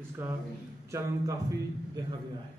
इसका चलन काफ़ी देखा गया है।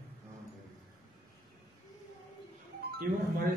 एवं हमारे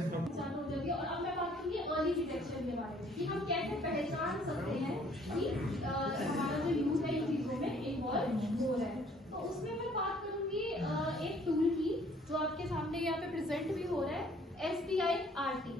और अब मैं बात करूँगी अर्ली डिटेक्शन के बारे में कि हम कैसे पहचान सकते हैं कि अ, हमारा जो यूथ है इन चीज़ों में इन्वॉल्व हो रहा है तो उसमें मैं बात करूँगी अ, एक टूल की जो आपके सामने यहाँ पे प्रेजेंट भी हो रहा है S P I R T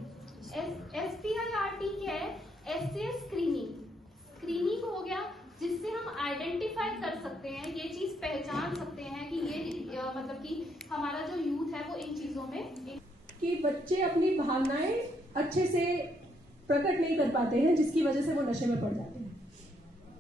S P I R T क्या है एस सी स्क्रीनिंग स्क्रीनिंग हो गया जिससे हम आइडेंटिफाई कर सकते हैं ये चीज़ पहचान सकते हैं कि ये अ, मतलब कि हमारा जो यूथ है वो इन चीज़ों में कि बच्चे अपनी भावनाएँ अच्छे से प्रकट नहीं कर पाते हैं, जिसकी वजह से वो नशे में पड़ जाते हैं।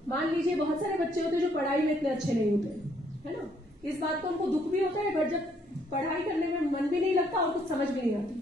मान लीजिए बहुत सारे बच्चे होते हैं जो पढ़ाई में इतने अच्छे नहीं होते, है ना? इस बात का उनको दुख भी होता है बट जब पढ़ाई करने में मन भी नहीं लगता और कुछ समझ भी नहीं आती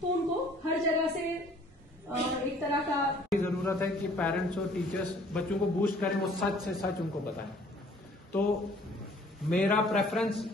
तो उनको हर जगह से एक तरह का ज़रूरत है कि पेरेंट्स और टीचर्स बच्चों को बूस्ट करें, वो सच से सच उनको बताएँ। तो मेरा प्रेफरेंस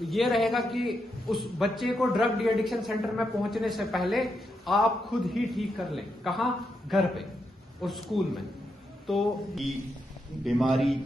ये रहेगा कि उस बच्चे को ड्रग डी एडिक्शन सेंटर में पहुँचने से पहले आप खुद ही ठीक कर लें। कहा? घर पे और स्कूल में। तो बीमारी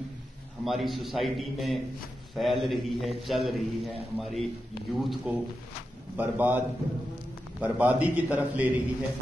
हमारी सोसाइटी में फैल रही है, चल रही है, हमारे यूथ को बर्बाद, बर्बादी की तरफ़ ले रही है।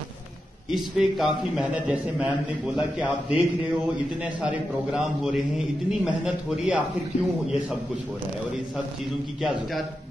इस पे काफ़ी मेहनत, जैसे मैम ने बोला कि आप देख रहे हो, इतने सारे प्रोग्राम हो रहे हैं, इतनी मेहनत हो रही है, आखिर क्यों ये सब कुछ हो रहा है और इन सब चीज़ों की क्या?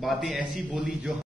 बातें ऐसी बोली जो